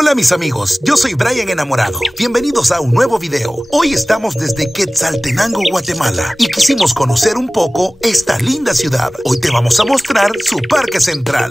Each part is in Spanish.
Hola mis amigos, yo soy Brian Enamorado. Bienvenidos a un nuevo video. Hoy estamos desde Quetzaltenango, Guatemala y quisimos conocer un poco esta linda ciudad. Hoy te vamos a mostrar su parque central.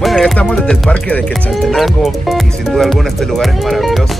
Bueno, ya estamos desde el parque de Quetzaltenango y sin duda alguna este lugar es maravilloso.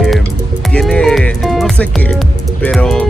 Eh, tiene, no sé qué, pero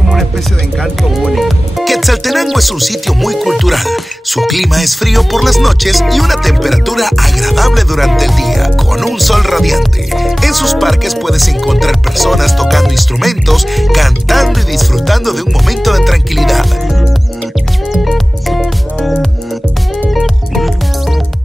como una especie de encanto único. Quetzaltenango es un sitio muy cultural. Su clima es frío por las noches y una temperatura agradable durante el día, con un sol radiante. En sus parques puedes encontrar personas tocando instrumentos, cantando y disfrutando de un momento de tranquilidad.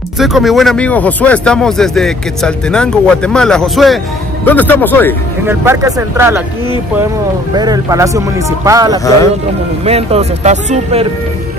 Estoy con mi buen amigo Josué, estamos desde Quetzaltenango, Guatemala. Josué, ¿dónde estamos hoy? En el Parque Central, aquí podemos ver el Palacio Municipal, aquí Ajá. hay otros monumentos, está súper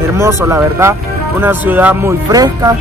hermoso, la verdad. Una ciudad muy fresca.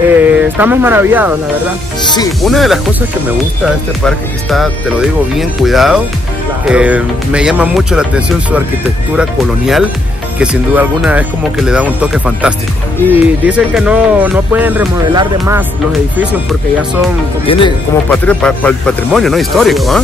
Eh, estamos maravillados, la verdad. Sí, una de las cosas que me gusta de este parque es que está, te lo digo, bien cuidado. Claro. Eh, me llama mucho la atención su arquitectura colonial, que sin duda alguna es como que le da un toque fantástico. Y dicen que no, no pueden remodelar de más los edificios porque ya son como Tiene como patri- pa- pa- patrimonio, ¿no? Histórico, ¿ah?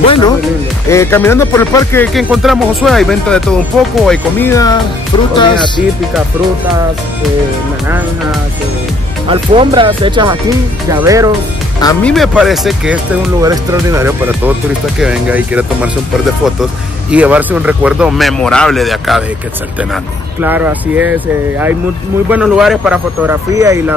Bueno, eh, caminando por el parque, ¿qué encontramos, Josué? Hay venta de todo un poco, hay comida, comida frutas. típica, frutas, eh, naranjas, eh, alfombras hechas aquí, llaveros. A mí me parece que este es un lugar extraordinario para todo turista que venga y quiera tomarse un par de fotos y llevarse un recuerdo memorable de acá de Quetzaltenango. Claro, así es. eh, hay muy, muy buenos lugares para fotografía y la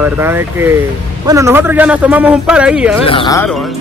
verdad es que, bueno, nosotros ya nos tomamos un par ahí, a ver. Claro, ¿eh?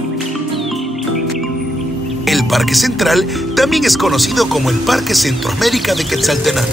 El Parque Central también es conocido como el Parque Centroamérica de Quetzaltenango.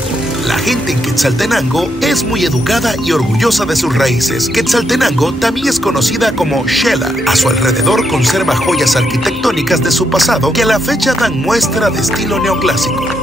La gente en Quetzaltenango es muy educada y orgullosa de sus raíces. Quetzaltenango también es conocida como Shela. A su alrededor conserva joyas arquitectónicas de su pasado que a la fecha dan muestra de estilo neoclásico.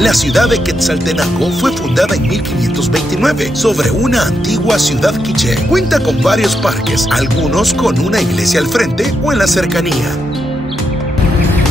La ciudad de Quetzaltenango fue fundada en 1529 sobre una antigua ciudad quiché. Cuenta con varios parques, algunos con una iglesia al frente o en la cercanía.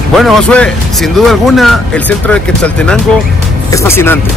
Bueno, Josué, sin duda alguna, el centro de Quetzaltenango es fascinante.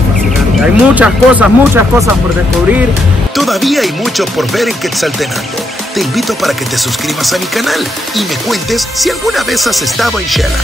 Hay muchas cosas, muchas cosas por descubrir. Todavía hay mucho por ver en Quetzaltenango. Te invito para que te suscribas a mi canal y me cuentes si alguna vez has estado en Shela.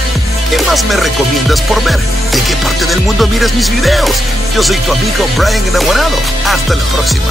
¿Qué más me recomiendas por ver? ¿De qué parte del mundo miras mis videos? Yo soy tu amigo Brian Enamorado. Hasta la próxima.